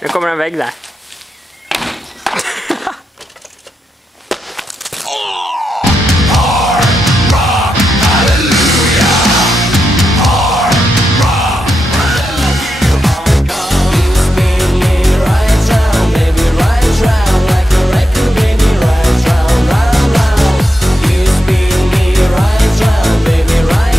Nu kommer en vägg där.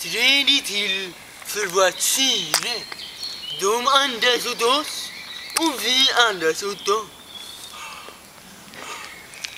Träd är till för vårt syre. De andas åt oss och vi andas åt dem.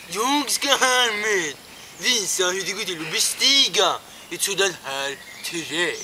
Jag ska härmed visa hur det går till att bestiga ett sådant här träd.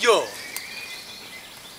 Ja,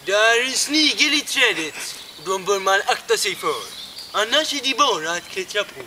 där är en snigel i trädet. De bör man akta sig för. Annars är det bara att klättra på.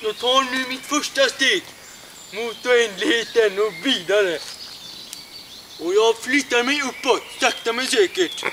Jag tar nu mitt första steg mot oändligheten och vidare. Och jag flyttar mig uppåt, sakta men säkert.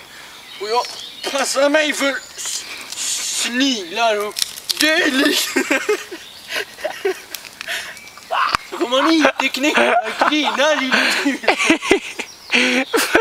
Och jag passar mig för sniglar och dödlig. Så kommer man inte knäcka grenar i.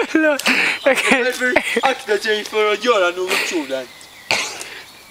Förlåt. Okej. Därför akta sig för att göra något sådant.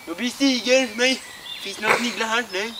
Jag bestiger mig. Finns det några sniglar här? Nej.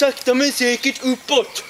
Sakta men säkert uppåt.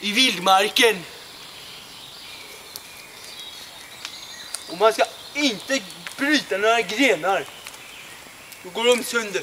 I vildmarken. Och man ska inte bryta några grenar. Då går de sönder.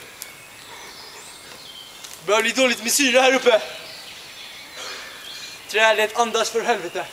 Det börjar bli dåligt med syre här uppe. Trädet andas för helvete.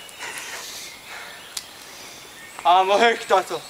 Han var högt alltså.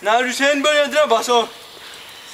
När du sen börjar drabbas av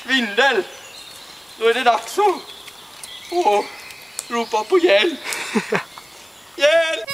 svindel, då är det dags att att ropa på hjälp. Hjälp!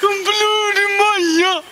Kom blodig Maja!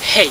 Hej!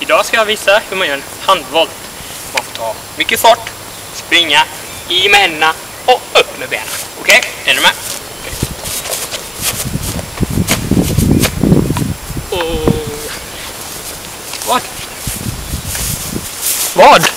Idag ska jag visa hur man gör en handvolt. Man får ta mycket fart, springa, i med händerna och upp med benen. Okej? Är ni med? Och... Vad? Vad?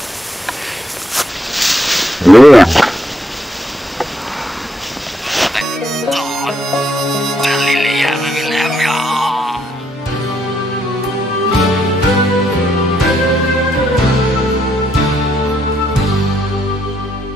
Den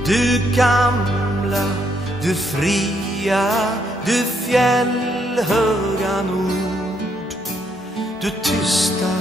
Du gamla, du fria, du fjällhöga nord Du tysta,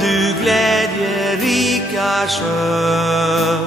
du glädjerika sköna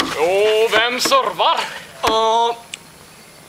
Och vem servar? Ja,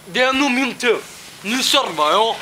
det är nog min tur. Nu servar jag.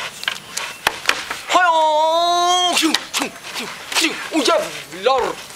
Tjo, tjo, tjo, tjo. Åh jävlar!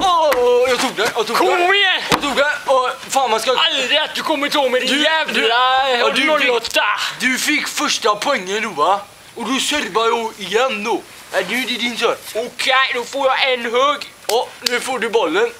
Åh, jag tog det, jag tog Kom det. igen! Jag tog det. Och fan man ska... Aldrig att du kommer ta med din Du- jävla du- du- 08! Du fick första poängen då va? Och då servar jag igen då. Är du det är din tur? Okej, då får jag en hög. Och nu får du bollen.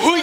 Hoj!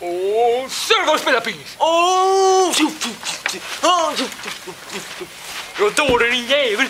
Och serva och spela pingis. Åh! Tjo. Jag tar den din jävel.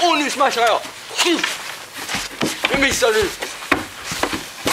Och nu smashar jag. Du.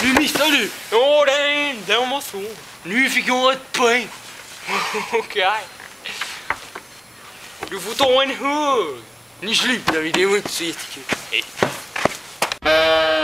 Nu missar du. Ja, den, den var så. Nu fick jag ett poäng. Okej. Du får ta en hög. Nu slutar vi, det var inte så jättekul. Jag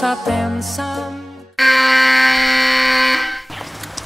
satt ensam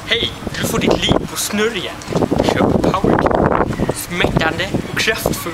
Hej! Du får ditt liv på snurr igen. Köp Powercube. Smäckande och kraftfull.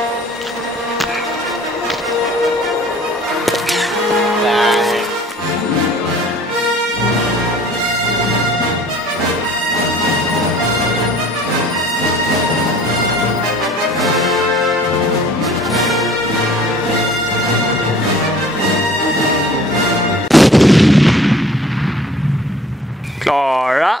Klara.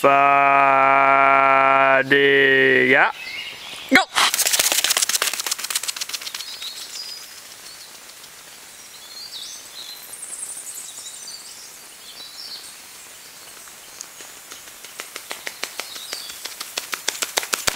Färdiga. Gå!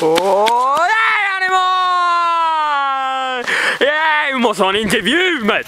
Och där är ni mål! Yeah, vi måste ha en intervju med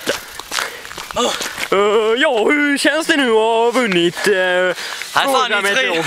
Eh, ja, hur känns det nu att ha vunnit uh, Nej, fan, i, tre,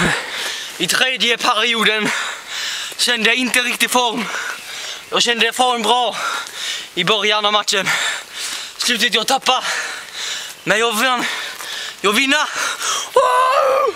I tredje perioden kände jag inte riktigt form. Jag kände form bra i början av matchen. Slutet jag tappade. Men jag vann. Jag vinner! Wow!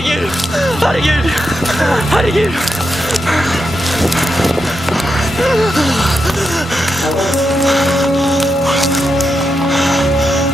Herregud! Herregud! Herregud!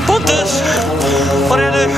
Pontus! Var är du?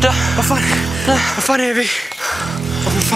Där. Vad fan? Vad fan är vi?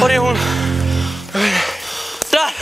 Var är hon? Där!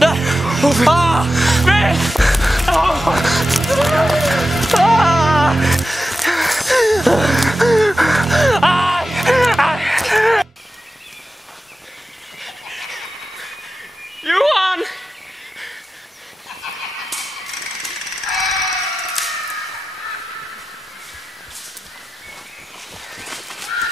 Där! Ah! Nej! Ah!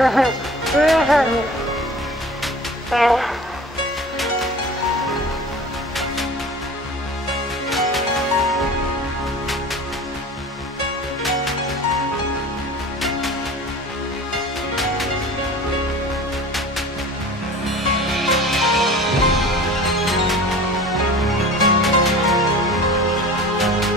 Ah!